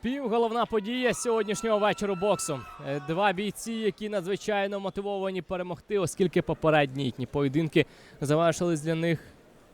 Співголовна подія сьогоднішнього вечору боксу. Е, Два бійці, які надзвичайно мотивовані перемогти, оскільки попередні їхні поєдинки завершились для них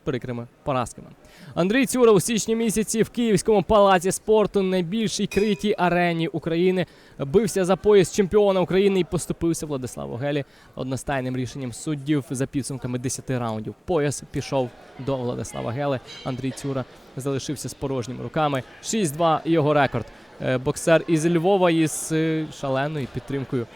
прикрими поразками. Андрій Цюра у січні місяці в Київському палаці спорту, найбільшій критій арені України, бився за пояс чемпіона України і поступився Владиславу Гелі одностайним рішенням суддів за підсумками 10 раундів. Пояс пішов до Владислава Гели. Андрій Цюра залишився з порожніми руками. 6-2 його рекорд. Е, Боксер із Львова із е, шаленою підтримкою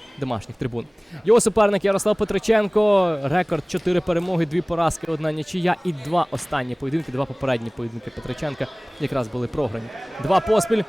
домашніх трибун. Його суперник Ярослав Петриченко. Рекорд 4 перемоги, 2 поразки, одна нічия і два останні поєдинки, два попередні поєдинки Петриченка якраз були програні. Два поспіль,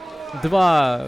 два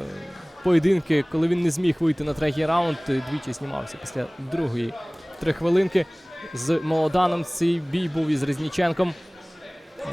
поєдинки, коли він не зміг вийти на третій раунд. Двічі знімався після другої три хвилинки. З Молоданом цей бій був із Резніченком.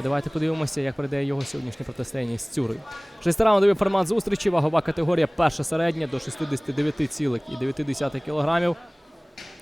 Давайте подивимося, як пройде його сьогоднішнє протистояння з Цюрою. Шестираундовий формат зустрічі, вагова категорія перша середня до 69,9 кг.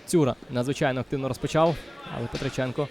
Цюра надзвичайно активно розпочав, але Петриченко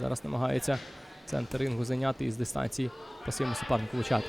зараз намагається центр рингу зайняти із дистанції по своєму супернику влучати.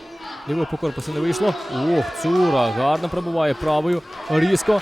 Лівою по корпусу не вийшло. Ох, Цюра гарно пробиває правою. Різко.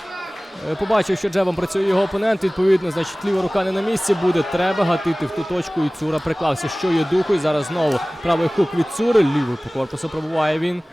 Е, Побачив, що джебом працює його опонент. Відповідно, значить, ліва рука не на місці буде. Треба гатити в ту точку. І Цура приклався, що є духу. І зараз знову правий хук від Цури. Лівий по корпусу пробуває він.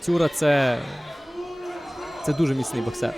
Цюра це. Це дуже міцний боксер.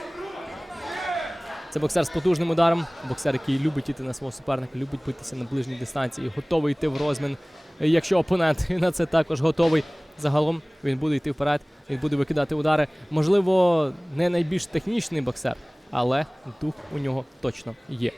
Це боксер з потужним ударом. Боксер, який любить іти на свого суперника, любить битися на ближній дистанції, готовий йти в розмін. Якщо опонент на це також готовий, загалом він буде йти вперед, він буде викидати удари. Можливо, не найбільш технічний боксер, але дух у нього точно є.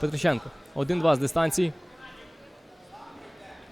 Петриченко. 1-2 з дистанції.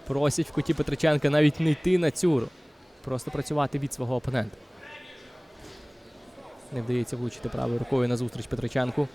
Просять в куті Петриченка навіть не йти на цюру. Просто працювати від свого опонента. Не вдається влучити правою рукою назустріч Петриченку.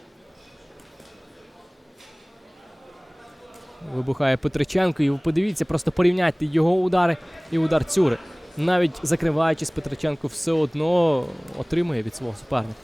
Вибухає Петриченко, і подивіться, просто порівняйте його удари і удар Цюри. Навіть закриваючись, Петриченко все одно отримує від свого суперника.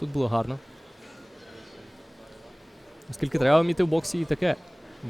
Тут було гарно. Оскільки треба вміти в боксі і таке.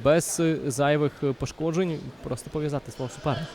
Без е, зайвих е, пошкоджень просто пов'язати свого суперника.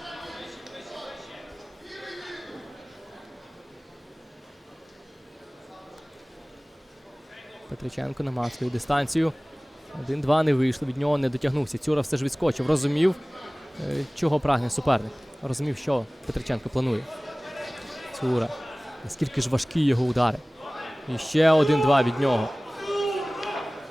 Петриченко намацує дистанцію. Один-два не вийшло, від нього не дотягнувся. Цюра все ж відскочив. Розумів, е, чого прагне суперник. Розумів, що Петриченко планує. Цюра. Наскільки ж важкі його удари. І ще один-два від нього.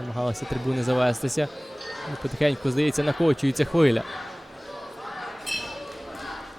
Намагалися трибуни завестися. І потихеньку, здається, накочується хвиля.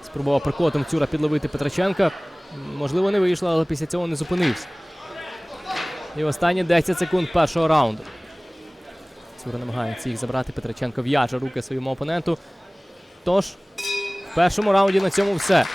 Спробував прикотом Цюра підловити Петриченка. Можливо, не вийшло, але після цього не зупинився. І останні 10 секунд першого раунду. Цюра намагається їх забрати. Петриченко в'яже руки своєму опоненту. Тож, в першому раунді на цьому все.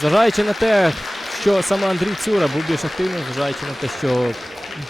Зважаючи на те, що саме Андрій Цюра був більш активним, зважаючи на те, що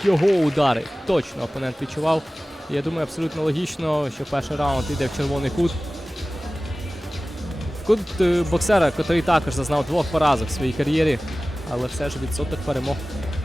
його удари точно опонент відчував. Я думаю, абсолютно логічно, що перший раунд йде в червоний кут. В кут е, боксера, котрий також зазнав двох поразок в своїй кар'єрі, але все ж відсоток перемог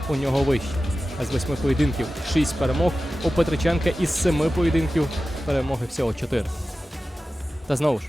у нього вищий. А з восьми поєдинків шість перемог у Петриченка із семи поєдинків перемоги всього чотири. Та знову ж.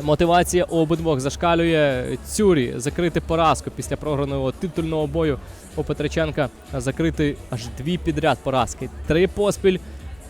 Мотивація у обидвох зашкалює Цюрі закрити поразку після програного титульного бою у Петриченка, закрити аж дві підряд поразки. Три поспіль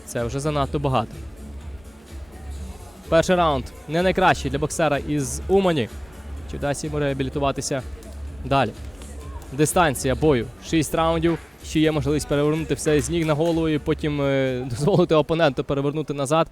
це вже занадто багато. Перший раунд не найкращий для боксера із Умані. Чи вдасться йому реабілітуватися далі? Дистанція бою 6 раундів. Ще є можливість перевернути все з ніг на голову і потім е, дозволити опоненту перевернути назад.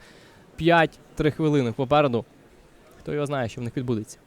5-3 хвилини попереду. Хто його знає, що в них відбудеться.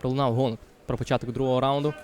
Пролунав гонг про початок другого раунду.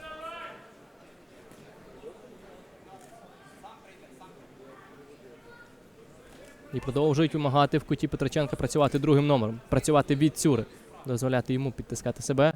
І продовжують вимагати в куті Петриченка працювати другим номером, працювати від цюри, дозволяти йому підтискати себе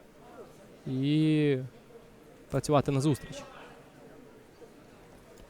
і працювати на зустріч.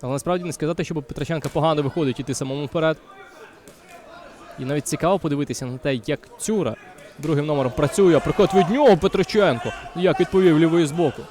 Але насправді не сказати, що Петриченка погано виходить іти самому вперед. І навіть цікаво подивитися на те, як Цюра другим номером працює, а приход від нього Петриченко. Як відповів лівий з боку.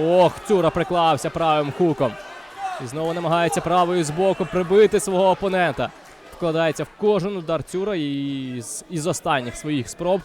Ох, Цюра приклався правим хуком. І знову намагається правою з боку прибити свого опонента. вкладається в кожен удар Цюра і з, із останніх своїх спроб.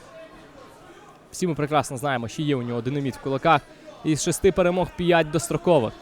Всі ми прекрасно знаємо, що є у нього динаміт в кулаках. Із шести перемог п'ять дострокових.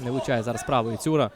Не влучає зараз правою Цюра.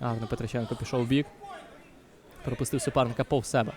Гарно Петриченко пішов в бік. Пропустив суперника повз себе.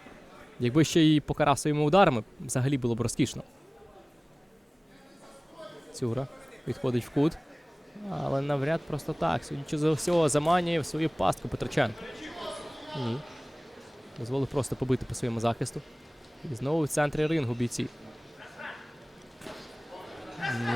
Якби ще й покарав своїми ударами, взагалі було б розкішно. Цюра відходить в кут. Але навряд просто так. Судячи за всього, заманює в свою пастку Петриченко. Ні. Дозволив просто побити по своєму захисту. І знову в центрі рингу бійці.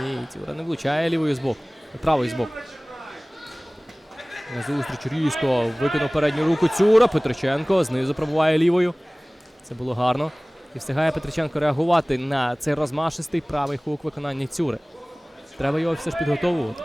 Ні, Цюра не влучає лівою збоку. Правою збоку. На зустріч різко викинув передню руку Цюра. Петриченко знизу пробуває лівою. Це було гарно. І встигає Петриченко реагувати на цей розмашистий правий хук виконання Цюри. Треба його все ж підготовувати.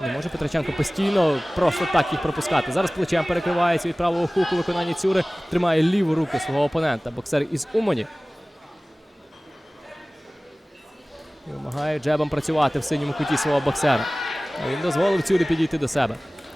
Не може Петриченко постійно просто так їх пропускати. Зараз плечем перекривається від правого хуку виконання Цюри. Тримає ліву руку свого опонента. Боксер із Умані. І вимагає джебом працювати в синьому куті свого боксера. Він дозволив Цюрі підійти до себе.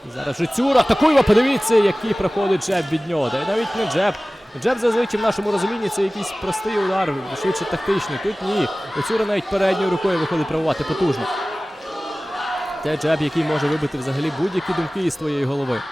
І зараз же Цюра атакує, подивіться, який проходить джеб від нього. Та навіть не джеб. Джеб зазвичай в нашому розумінні це якийсь простий удар, швидше тактичний. Тут ні. Цюра навіть передньою рукою виходить пробувати потужно. Це джеб, який може вибити взагалі будь-які думки із твоєї голови.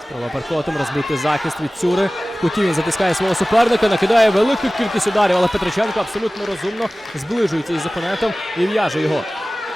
Спроба перкотом розбити захист від Цюри. В затискає свого суперника, накидає велику кількість ударів, але Петриченко абсолютно розумно зближується із опонентом і в'яже його.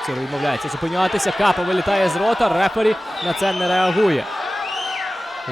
Цюра відмовляється зупинятися. Капа вилітає з рота. Рефері на це не реагує.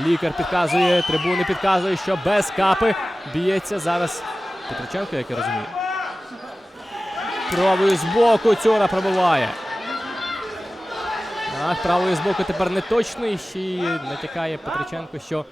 Лікар підказує, трибуни підказує, що без капи б'ється зараз Петриченко, як я розумію. Правою з боку Цюра пробиває. Так, правою з боку тепер не точно і ще натякає Петриченко, що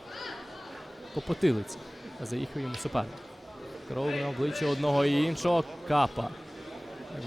по потилиці заїхав йому суперник. Кров на обличчя одного і іншого. Капа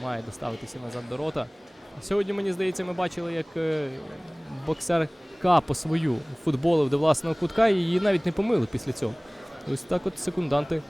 має доставитися назад до рота. Сьогодні, мені здається, ми бачили, як е, боксер Капо свою футболив до власного кутка і її навіть не помили після цього. Ось так от секунданти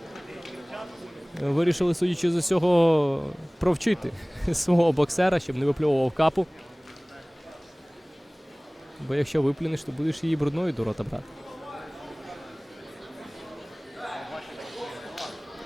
вирішили, судячи з усього, провчити свого боксера, щоб не випльовував капу. Бо якщо виплюнеш, то будеш її брудною до рота брати.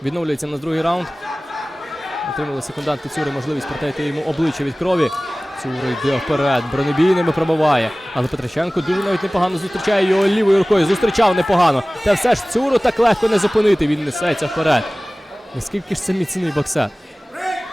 Відновлюється на другий раунд. Отримали секунданти Цюри можливість протерти йому обличчя від крові. Цюра йде вперед, бронебійними пробиває. Але Петриченко дуже навіть непогано зустрічає його лівою рукою. Зустрічав непогано. Та все ж Цюру так легко не зупинити. Він несеться вперед. Наскільки ж це міцний боксер?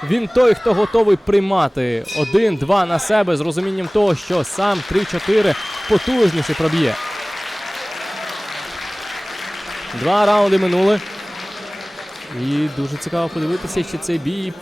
Він той, хто готовий приймати один-два на себе з розумінням того, що сам 3-4 потужніше проб'є. Два раунди минули. І дуже цікаво подивитися, чи цей бій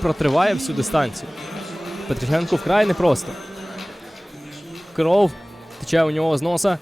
протриває всю дистанцію. Петриченко вкрай непросто. Кров тече у нього з носа.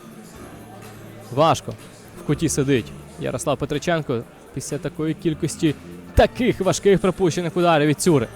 Важко. В куті сидить. Ярослав Петриченко після такої кількості таких важких пропущених ударів від Цюри.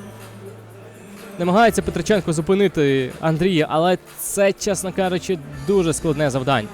Намагається Петриченко зупинити Андрія, але це, чесно кажучи, дуже складне завдання.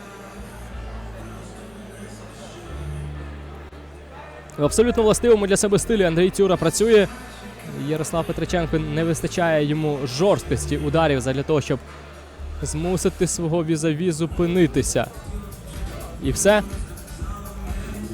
В абсолютно властивому для себе стилі Андрій Цюра працює. Ярослав Петриченко не вистачає йому жорсткості ударів для того, щоб змусити свого візаві зупинитися. І все.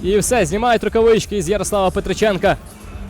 І все. Знімають рукавички із Ярослава Петриченка.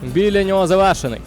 Біля нього завершений.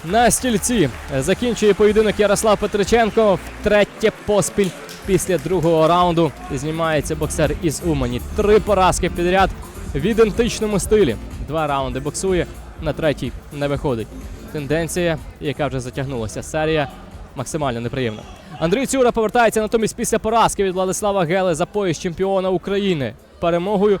На стільці закінчує поєдинок Ярослав Петриченко. Втретє поспіль після другого раунду знімається боксер із Умані. Три поразки підряд в ідентичному стилі. Два раунди боксує, на третій не виходить. Тенденція, яка вже затягнулася. Серія максимально неприємна. Андрій Цюра повертається натомість після поразки від Владислава Гели за пояс чемпіона України. Перемогою,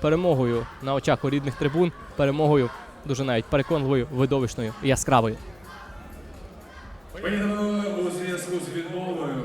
перемогою на очах у рідних трибун, перемогою дуже навіть переконливою, видовищною, яскравою. У зв'язку з відмовою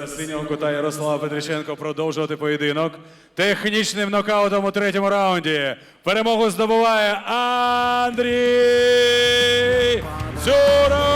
зараз синього кута Ярослава Петриченко продовжувати поєдинок. Технічним нокаутом у третьому раунді. Перемогу здобуває Андрій Цюра!